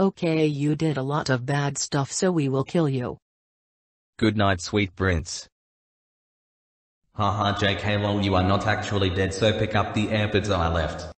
Okay, you did a lot of bad stuff, so we will kill you. Good night, sweet prince. Haha, JK lol, you are not actually dead, so pick up the AirPods I left.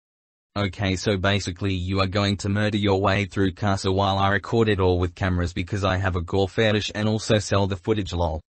Okay, so basically you are going to murder your way through Carcer while I record it all with cameras because I have a gore fetish and also sell the footage lol.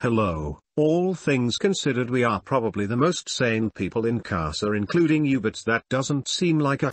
Hello, all things considered we are probably the most sane people in Carcer including you but that doesn't seem like a-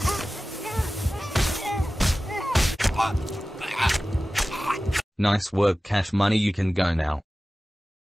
Nice work cash money you can go now.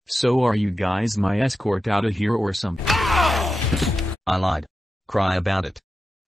So are you guys my escort out of here or something? I lied. Cry about it.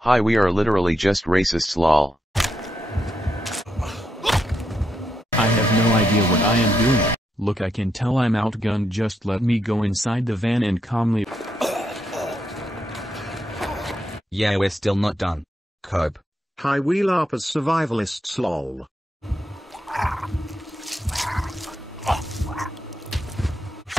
Hi we are literally just racists lol. I have no idea what I am doing. Look I can tell I'm outgunned just let me go inside the van and calmly- Yeah we're still not done. Cope. Hi we LARPers survivalists lol.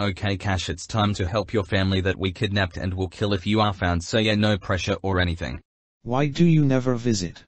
Okay Cash it's time to help your family that we kidnapped and will kill if you are found so yeah no pressure or anything. Why do you never visit?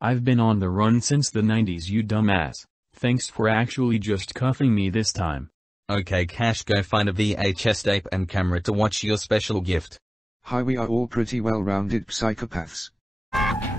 I've been on the run since the 90s you dumbass. Thanks for actually just cuffing me this time. Okay Cash go find a VHS tape and camera to watch your special gift. Hi we are all pretty well-rounded psychopaths. Mr.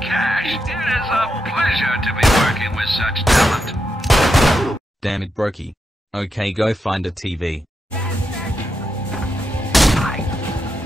Cash, it is a pleasure to be working with such talent. Damn it Brokey. Okay go find a TV.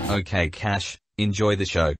Okay Cash, enjoy the show.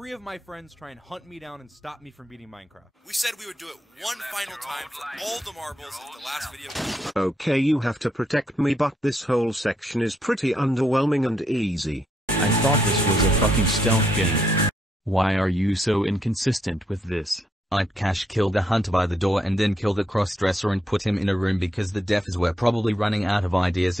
Three of my friends try and hunt me down and stop me from beating Minecraft. We said we would do it one final time for all the marbles in the last video. Okay you have to protect me but this whole section is pretty underwhelming and easy. I thought this was a fucking stealth game. Why are you so inconsistent with this? I'd Cash kill the hunter by the door and then kill the crossdresser and put him in a room because the deafers were probably running out of ideas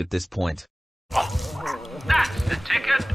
at this point. That's the ticket.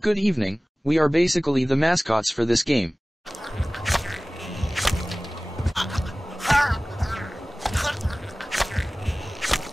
Good evening, we are basically the mascots for this game.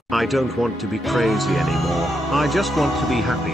I don't want to be crazy anymore, I just want to be happy.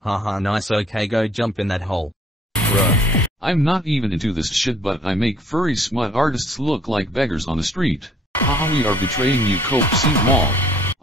Haha nice okay go jump in that hole. Bruh. I'm not even into this shit but I make furry smut artists look like beggars on the street. Haha we are betraying you Cope C Mall.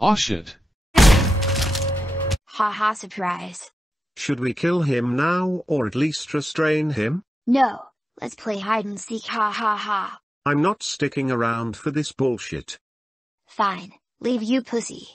Aw shit. Haha surprise. Should we kill him now or at least restrain him? No, let's play hide and seek ha ha ha. I'm not sticking around for this bullshit. Fine, leave you pussy.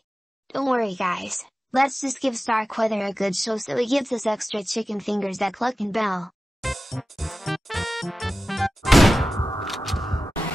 Don't worry guys, let's just give Starkweather a good show so he gives us extra chicken fingers that Cluckin' Bell.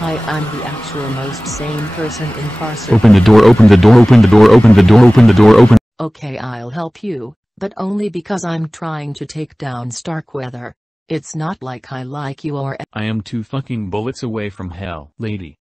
Hi, I'm the actual most sane person in Farsi. Open the door, open the door, open the door, open the door, open the door, open. Okay, I'll help you, but only because I'm trying to take down Starkweather. It's not like I like you or. I am two fucking bullets away from hell, lady.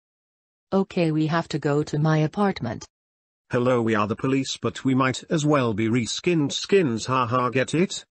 Okay, we have to go to my apartment. Hello we are the police but we might as well be reskinned skins haha get it?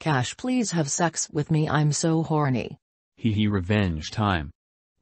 Cash, please have sex with me, I'm so horny. Hee hee revenge time.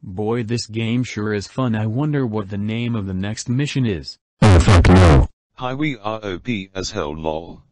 Boy this game sure is fun I wonder what the name of the next mission is. Oh fuck no. Hi we are OP as hell lol.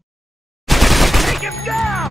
Take him down!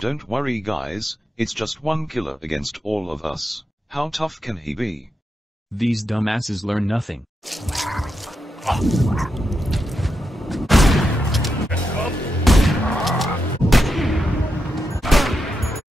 Don't worry guys, it's just one killer against all of us. How tough can he be? These dumbasses learn nothing.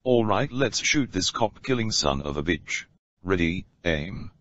Alright let's shoot this cop killing son of a bitch. Ready, aim.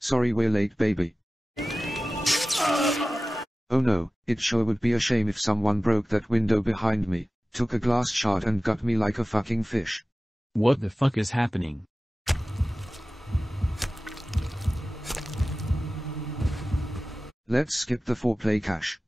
Sorry we're late baby. Oh no, it sure would be a shame if someone broke that window behind me, took a glass shot and got me like a fucking fish. What the fuck is happening? Let's skip the foreplay cash.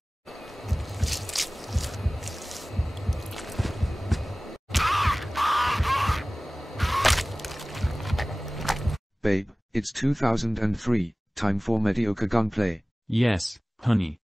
Babe, it's 2003, time for mediocre gunplay. Yes, honey.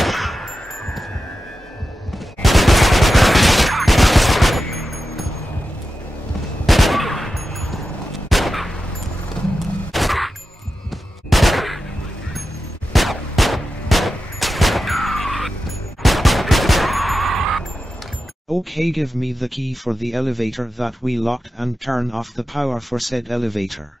Okay give me the key for the elevator that we locked and turn off the power for said elevator.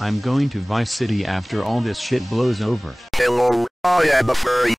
I'm going to Vice City after all this shit blows over. Oh, Hello, I am a furry.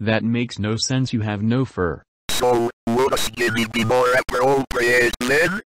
That makes no sense you have no fur. So, would a skinny be more appropriate then?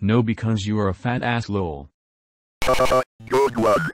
No because you are a fat ass lol. Haha, good one.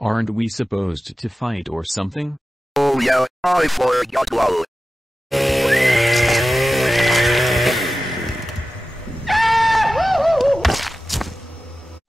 Aren't we supposed to fight or something? Oh yeah, I forgot lol.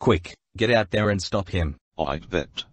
Quick, get out there and stop him. I'd bet.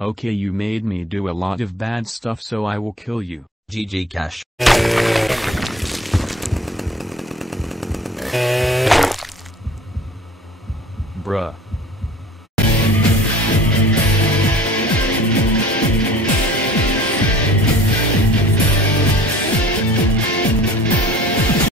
Okay you made me do a lot of bad stuff so I will kill you. GG Cash. Bruh.